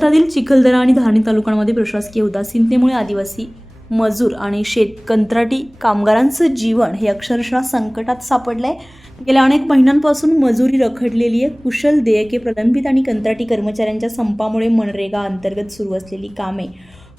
मेळघाटातील चिखलदरा आणि धारणी तालुक्यांमध्ये प्रशासकीय उदासीनतेमुळे आदिवासी मजूर आणि शेत कंत्राटी कामगारांचं जीवन हे अक्षरशः संकटात सापडलंय. गेल्या अनेक महिन्यांपासून मजुरी रखडलेली आहे. कुशल देयके प्रलंबित आणि कंत्राटी कर्मचाऱ्यांच्या संपामुळे मनरेगा अंतर्गत सुरू असलेली कामे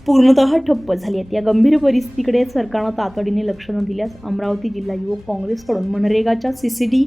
पूर्णतः ठप्प झाली आहेत. या गंभीर परिस्थितीकडे सरकारनं तातडीने लक्ष न दिल्यास अमरावती जिल्हा युवक काँग्रेसकडून मनरेगाच्या सी सी डी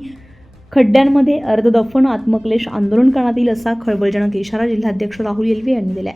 खड्ड्यांमध्ये अर्धदफन आत्मक्लेश आंदोलन करण्यात येईल असा खळबळजनक इशारा जिल्हाध्यक्ष राहुल येलवे यांनी दिला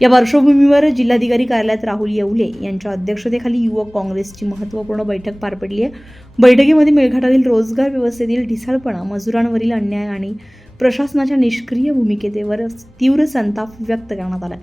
या पार्श्वभूमीवर जिल्हाधिकारी कार्यालयात राहुल येवले यांच्या अध्यक्षतेखाली युवक काँग्रेसची महत्त्वपूर्ण बैठक पार पडली आहे. बैठकीमध्ये मेळघाटातील रोजगार व्यवस्थेतील ढिसाळपणा मजुरांवरील अन्याय आणि प्रशासनाच्या निष्क्रिय भूमिकेतेवर तीव्र संताप व्यक्त करण्यात आला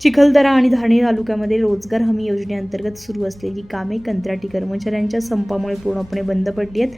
चिखलदरा आणि धाणे तालुक्यामध्ये रोजगार हमी योजनेअंतर्गत सुरू असलेली कामे कंत्राटी कर्मचाऱ्यांच्या संपामुळे पूर्णपणे बंद पडली आहेत.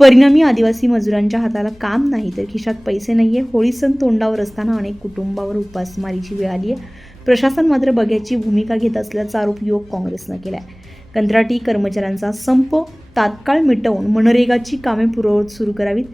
परिणामी आदिवासी मजुरांच्या हाताला काम नाही तर खिशात पैसे नाही आहे होळी सण तोंडावर असताना अनेक कुटुंबावर उपासमारीची वेळ आली आहे प्रशासन मात्र बघ्याची भूमिका घेत असल्याचा आरोप युवक काँग्रेसनं केला आहे कंत्राटी कर्मचाऱ्यांचा संप तात्काळ मिटवून मनरेगाची कामे पूर्ववत सुरू करावीत.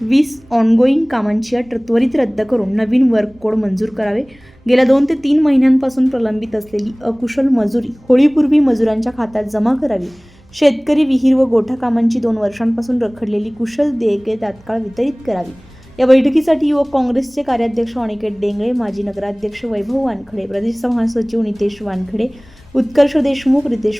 वीस ऑनगोईंग कामांची अट त्वरित रद्द करून नवीन वर्क कोड मंजूर करावे. गेल्या दोन ते तीन महिन्यांपासून प्रलंबित असलेली अकुशल मजुरी होळीपूर्वी मजुरांच्या खात्यात जमा करावी. शेतकरी विहीर व गोठा कामांची दोन वर्षांपासून रखडलेली कुशल देयके तात्काळ वितरित करावी. या बैठकीसाठी युवक काँग्रेसचे कार्याध्यक्ष अनिकेत डेंगळे माजी नगराध्यक्ष वैभव वानखडे प्रदेश महासचिव नितेश वानखडे उत्कर्ष देशमुख रितेश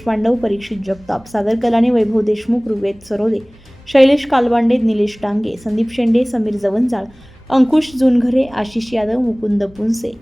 पांडव परीक्षित जगताप सागर कलाने वैभव देशमुख ऋग्वेद सरोदे शैलेश कालवांडे निलेश डांगे संदीप शेंडे समीर जवंजाळ अंकुश जुनघरे आशिष यादव मुकुंद पुनसे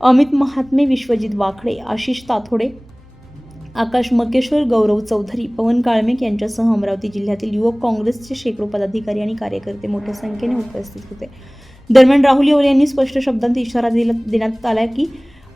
अमित महात्मे विश्वजित वाखडे आशिष ताथोडे आकाश मकेश्वर गौरव चौधरी पवन काळमेक यांच्यासह अमरावती जिल्ह्यातील युवक काँग्रेसचे शेकडो पदाधिकारी आणि कार्यकर्ते मोठ्या संख्येने उपस्थित होते. दरम्यान राहुल येवले यांनी स्पष्ट शब्दांत इशारा दिला देण्यात आला की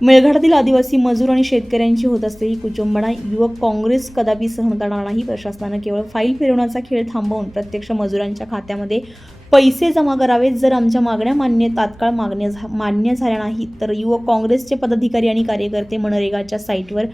मेळघाटातील आदिवासी मजूर आणि शेतकऱ्यांची होत असलेली कुचंबणा युवक काँग्रेस कदापि सहन करणार नाही. प्रशासनानं केवळ फाईल फिरवण्याचा खेळ थांबवून प्रत्यक्ष मजुरांच्या खात्यामध्ये पैसे जमा करावेत. जर आमच्या मागण्या मान्य तात्काळ मागण्या झा- मान्य झाल्या नाही तर युवक काँग्रेसचे पदाधिकारी आणि कार्यकर्ते मनरेगाच्या साईटवर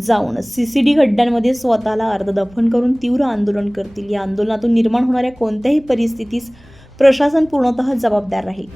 जाऊन सी सी डी खड्ड्यांमध्ये स्वतःला अर्धदफन करून तीव्र आंदोलन करतील. या आंदोलनातून निर्माण होणाऱ्या कोणत्याही परिस्थितीस प्रशासन पूर्णतः जबाबदार राहील.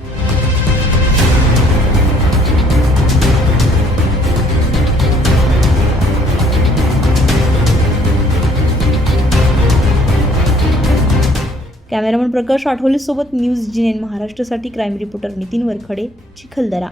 कॅमेरामन प्रकाश आठवलेसोबत न्यूज जिनेन महाराष्ट्रासाठी क्राईम रिपोर्टर नितीन वरखडे चिखलदरा.